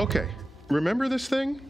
Okay, remember this thing?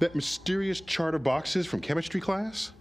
That mysterious chart of boxes from chemistry class?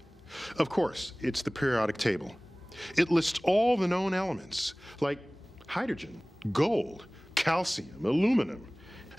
Of course, it's the periodic table. It lists all the known elements, like hydrogen, gold, calcium, aluminum,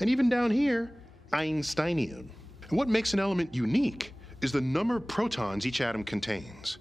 and even down here, Einsteinium. And what makes an element unique is the number of protons each atom contains.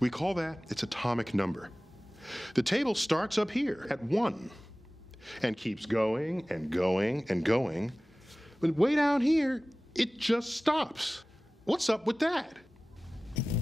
We call that its atomic number. The table starts up here at one and keeps going and going and going. But way down here, it just stops. What's up with that?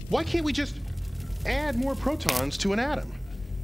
Why can't we just add more protons to an atom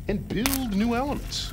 and build new elements?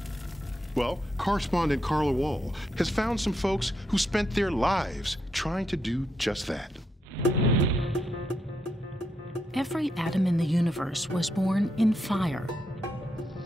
Well, correspondent Carla Wall has found some folks who spent their lives trying to do just that. Every atom in the universe was born in fire.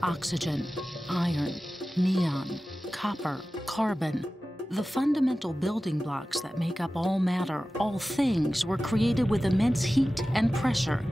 Oxygen, iron, neon, copper, carbon. The fundamental building blocks that make up all matter, all things, were created with immense heat and pressure.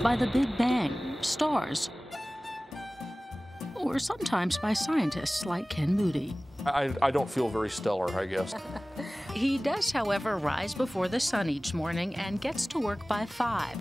By the Big Bang, stars, or sometimes by scientists like Ken Moody. I, I don't feel very stellar, I guess. He does, however, rise before the sun each morning and gets to work by five,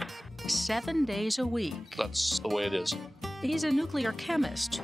seven days a week. That's the way it is. He's a nuclear chemist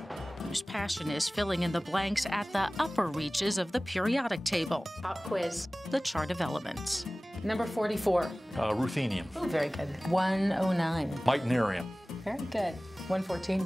whose passion is filling in the blanks at the upper reaches of the periodic table, Pop quiz. the chart of elements. Number 44. Uh, ruthenium, Oh, very good. 109. meitnerium, Very good. 114.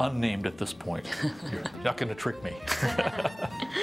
Unnamed at this point. You're not going to trick me.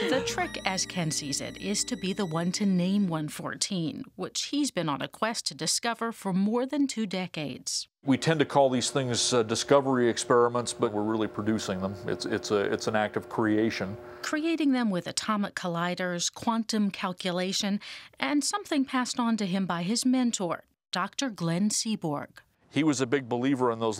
The trick, as Ken sees it, is to be the one to name 114, which he's been on a quest to discover for more than two decades. We tend to call these things uh, discovery experiments, but we're really producing them. It's, it's, a, it's an act of creation. creating them with atomic colliders, quantum calculation, and something passed on to him by his mentor, Dr. Glenn Seaborg. He was a big believer in those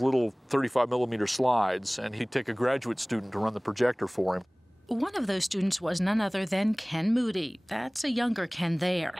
little 35 millimeter slides, and he'd take a graduate student to run the projector for him. One of those students was none other than Ken Moody. That's a younger Ken there.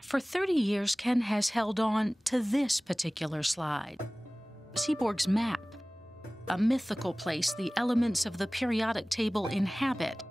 For 30 years, Ken has held on to this particular slide Seaborg's map, a mythical place the elements of the periodic table inhabit.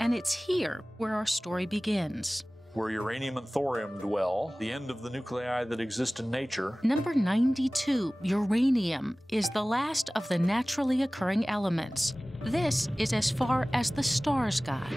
And it's here where our story begins. Where uranium and thorium dwell, the end of the nuclei that exist in nature, Number 92, uranium, is the last of the naturally occurring elements. This is as far as the stars got.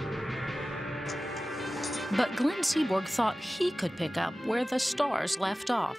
But Glenn Seaborg thought he could pick up where the stars left off,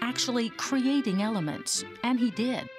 actually creating elements, and he did.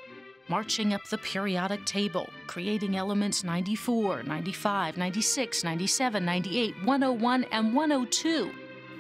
Marching up the periodic table, creating elements 94, 95, 96, 97, 98, 101, and 102.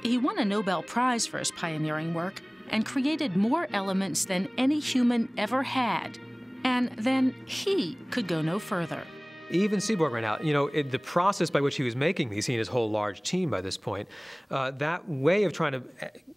He won a Nobel Prize for his pioneering work and created more elements than any human ever had. And then he could go no further. Even Seaborg ran out. You know, it, the process by which he was making these, he and his whole large team by this point, uh, that way of trying to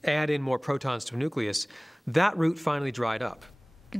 add in more protons to a nucleus, that route finally dried up.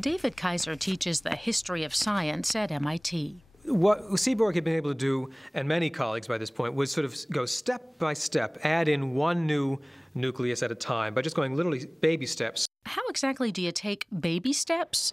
David Kaiser teaches the history of science at MIT. What Seaborg had been able to do, and many colleagues by this point, was sort of go step by step, add in one new nucleus at a time by just going literally baby steps. How exactly do you take baby steps?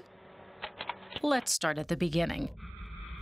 Let's start at the beginning.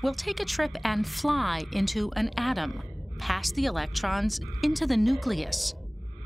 We'll take a trip and fly into an atom, past the electrons into the nucleus.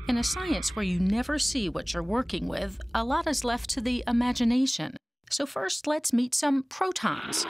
In a science where you never see what you're working with, a lot is left to the imagination. So, first, let's meet some protons.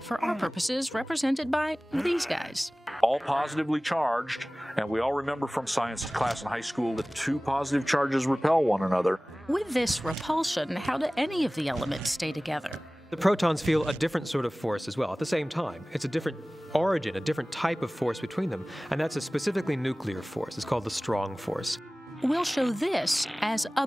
For our purposes, represented by these guys. all positively charged, and we all remember from science class in high school that two positive charges repel one another. With this repulsion, how do any of the elements stay together? The protons feel a different sort of force as well at the same time. It's a different origin, a different type of force between them, and that's a specifically nuclear force. It's called the strong force. We'll show this as a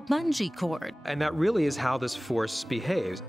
bungee cord. And that really is how this force behaves.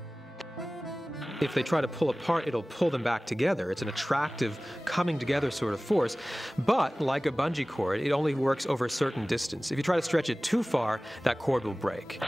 If they try to pull apart, it'll pull them back together. It's an attractive, coming together sort of force. But like a bungee cord, it only works over a certain distance. If you try to stretch it too far, that cord will break.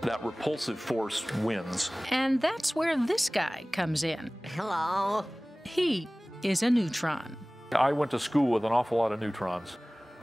That repulsive force wins. And that's where this guy comes in. Hello. He is a neutron. I went to school with an awful lot of neutrons.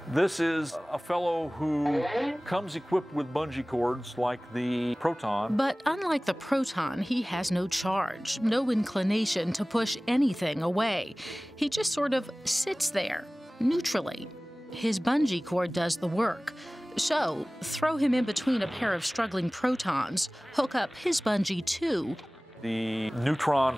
This is a fellow who comes equipped with bungee cords like the proton. But unlike the proton, he has no charge, no inclination to push anything away. He just sort of sits there, neutrally. His bungee cord does the work. So, throw him in between a pair of struggling protons, hook up his bungee too, the neutron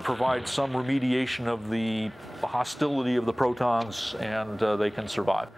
provides some remediation of the hostility of the protons and uh, they can survive.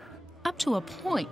Up to a point.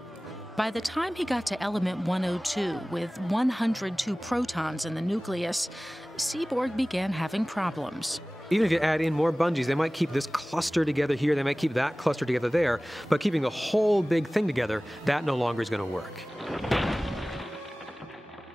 By the time he got to element 102 with 102 protons in the nucleus, Seaborg began having problems. Even if you add in more bungees, they might keep this cluster together here, they might keep that cluster together there, but keeping the whole big thing together, that no longer is going to work.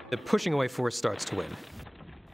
The pushing away force starts to win.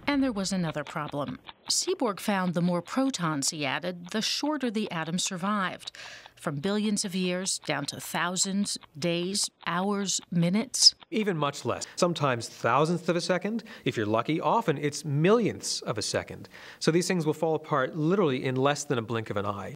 And there was another problem. Seaborg found the more protons he added, the shorter the atom survived. From billions of years down to thousands, days, hours, minutes. Even much less. Sometimes thousandths of a second. If you're lucky, often it's millionths of a second. So these things will fall apart literally in less than a blink of an eye.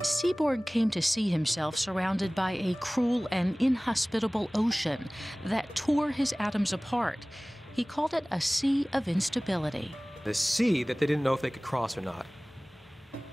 Seaborg came to see himself surrounded by a cruel and inhospitable ocean that tore his atoms apart. He called it a sea of instability. The sea that they didn't know if they could cross or not.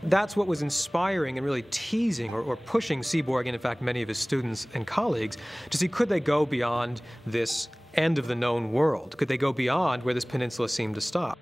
That's what was inspiring and really teasing or, or, pushing Seaborg and, in fact, many of his students and colleagues to see could they go beyond this end of the known world? Could they go beyond where this peninsula seemed to stop?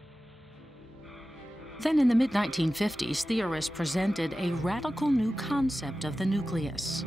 Then, in the mid 1950s, theorists presented a radical new concept of the nucleus.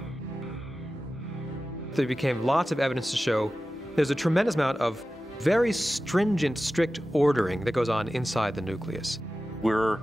There became lots of evidence to show there's a tremendous amount of very stringent, strict ordering that goes on inside the nucleus. We're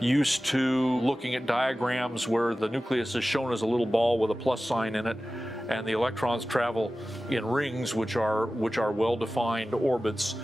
used to looking at diagrams where the nucleus is shown as a little ball with a plus sign in it and the electrons travel in rings which are which are well-defined orbits.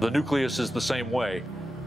The nucleus is the same way.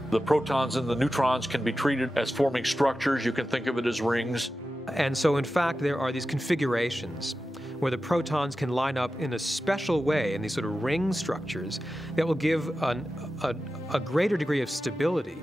The protons and the neutrons can be treated as forming structures. You can think of it as rings. And so in fact there are these configurations where the protons can line up in a special way in these sort of ring structures that will give an, a, a greater degree of stability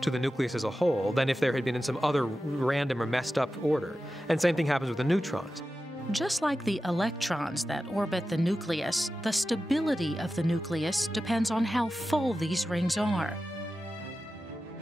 to the nucleus as a whole than if there had been in some other random or messed up order. And same thing happens with the neutrons. Just like the electrons that orbit the nucleus, the stability of the nucleus depends on how full these rings are.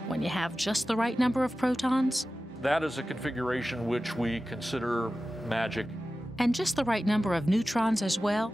When you have just the right number of protons, that is a configuration which we consider magic and just the right number of neutrons as well.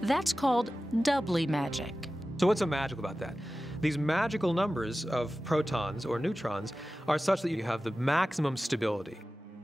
That's called doubly magic. So, what's so magical about that? These magical numbers of protons or neutrons are such that you have the maximum stability.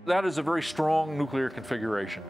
That is a very strong nuclear configuration.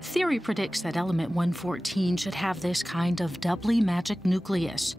Theory predicts that element 114 should have this kind of doubly magic nucleus.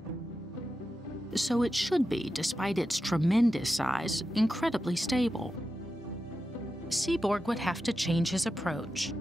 So it should be, despite its tremendous size, incredibly stable. Seaborg would have to change his approach.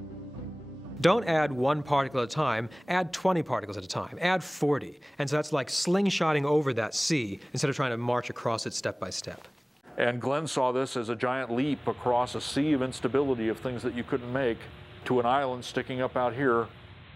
Don't add one particle at a time, add 20 particles at a time, add 40. And so that's like slingshotting over that sea instead of trying to march across it step by step. And Glenn saw this as a giant leap across a sea of instability of things that you couldn't make to an island sticking up out here.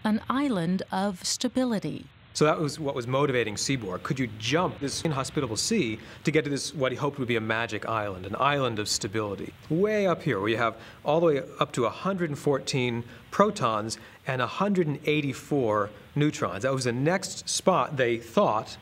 An island of stability. So that was what was motivating Seaborg. Could you jump this inhospitable sea to get to this, what he hoped would be a magic island, an island of stability? Way up here, where you have all the way up to 114 protons and 184 neutrons. That was the next spot they thought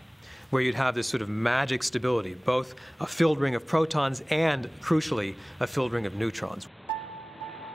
where you'd have this sort of magic stability, both a filled ring of protons and, crucially, a filled ring of neutrons.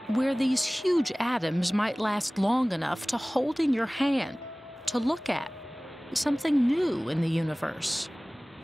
Where these huge atoms might last long enough to hold in your hand, to look at, something new in the universe.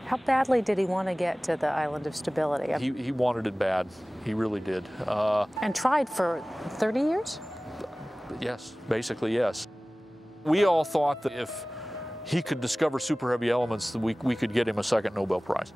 How badly did he want to get to the island of stability? He, he wanted it bad. He really did. Uh, and tried for 30 years? Yes, basically, yes. We all thought that if he could discover super heavy elements, that we, we could get him a second Nobel Prize.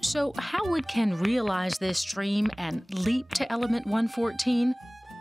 So, how would Ken realize this dream and leap to element 114?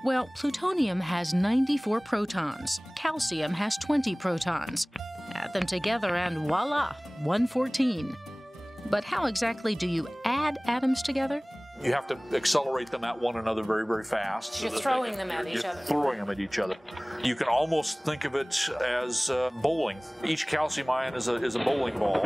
Well, plutonium has 94 protons, calcium has 20 protons. Add them together and voila, 114. But how exactly do you add atoms together? You have to accelerate them at one another very, very fast. So you're throwing them at each other. Throwing them at each other. You can almost think of it as uh, bowling. Each calcium ion is a, is a bowling ball,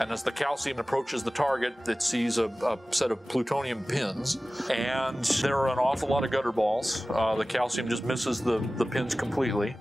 and as the calcium approaches the target, it sees a, a set of plutonium pins, and there are an awful lot of gutter balls. Uh, the calcium just misses the, the pins completely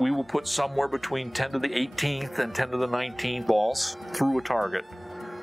we will put somewhere between 10 to the 18th and 10 to the 19th balls through a target.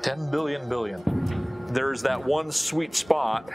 10 billion billion. there's that one sweet spot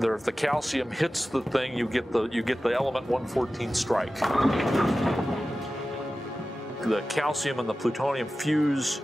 there if the calcium hits the thing you get the you get the element 114 strike. The calcium and the plutonium fuse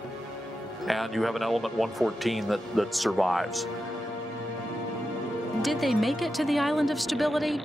and you have an element 114 that, that survives. Did they make it to the island of stability?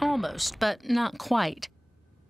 Almost but not quite.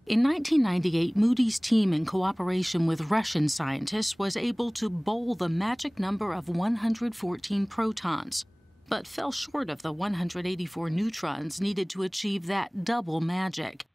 In 1998, Moody's team, in cooperation with Russian scientists, was able to bowl the magic number of 114 protons, but fell short of the 184 neutrons needed to achieve that double magic.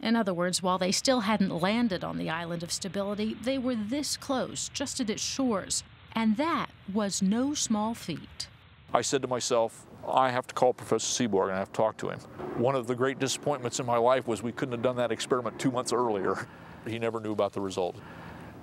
In other words, while they still hadn't landed on the island of stability, they were this close, just at its shores, and that was no small feat. I said to myself, I have to call Professor Seaborg and I have to talk to him. One of the great disappointments in my life was we couldn't have done that experiment two months earlier. He never knew about the result.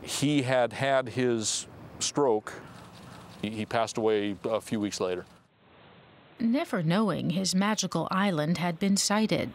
He had had his stroke. He, he passed away a few weeks later. Never knowing his magical island had been sighted,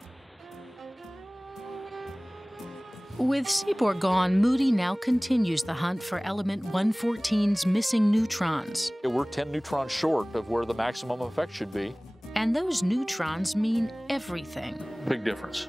with Seaborg gone, Moody now continues the hunt for element 114's missing neutrons. We're 10 neutrons short of where the maximum effect should be. And those neutrons mean everything. Big difference.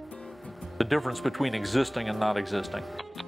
The difference between existing and not existing.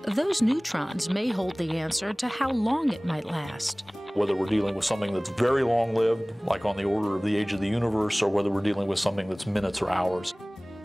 Those neutrons may hold the answer to how long it might last. Whether we're dealing with something that's very long lived, like on the order of the age of the universe, or whether we're dealing with something that's minutes or hours.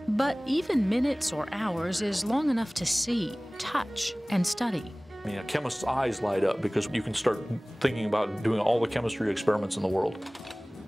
But even minutes or hours is long enough to see, touch, and study. I mean, a chemist's eyes light up because you can start thinking about doing all the chemistry experiments in the world.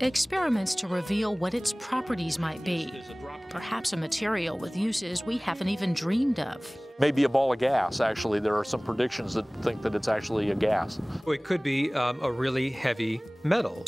Experiments to reveal what its properties might be. Perhaps a material with uses we haven't even dreamed of. Maybe a ball of gas, actually. There are some predictions that think that it's actually a gas. It could be um, a really heavy metal.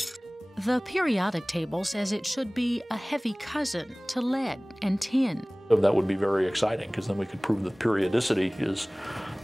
The periodic table says it should be a heavy cousin to lead and tin. That would be very exciting because then we could prove that periodicity is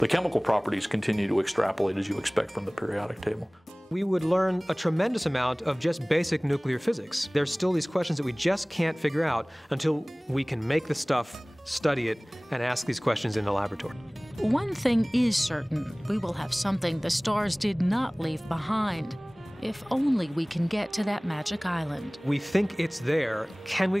the chemical properties continue to extrapolate as you expect from the periodic table. We would learn a tremendous amount of just basic nuclear physics. There's still these questions that we just can't figure out until we can make the stuff, study it, and ask these questions in the laboratory. One thing is certain we will have something the stars did not leave behind if only we can get to that magic island. We think it's there. Can we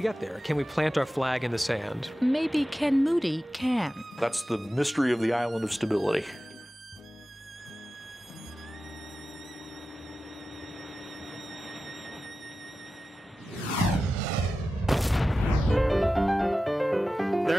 get there? Can we plant our flag in the sand? Maybe Ken Moody can. That's the mystery of the island of stability.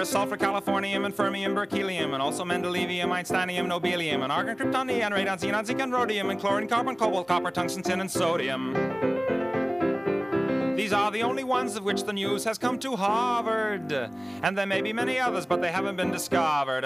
Sulfur, californium, and fermium, berkelium, and also mendelevium, einsteinium, nobelium, and argon, krypton, neon, radon, xenon, zinc, and rhodium, and chlorine, carbon, cobalt, copper, tungsten, tin, and sodium. These are the only ones of which the news has come to Harvard. And there may be many others, but they haven't been discovered.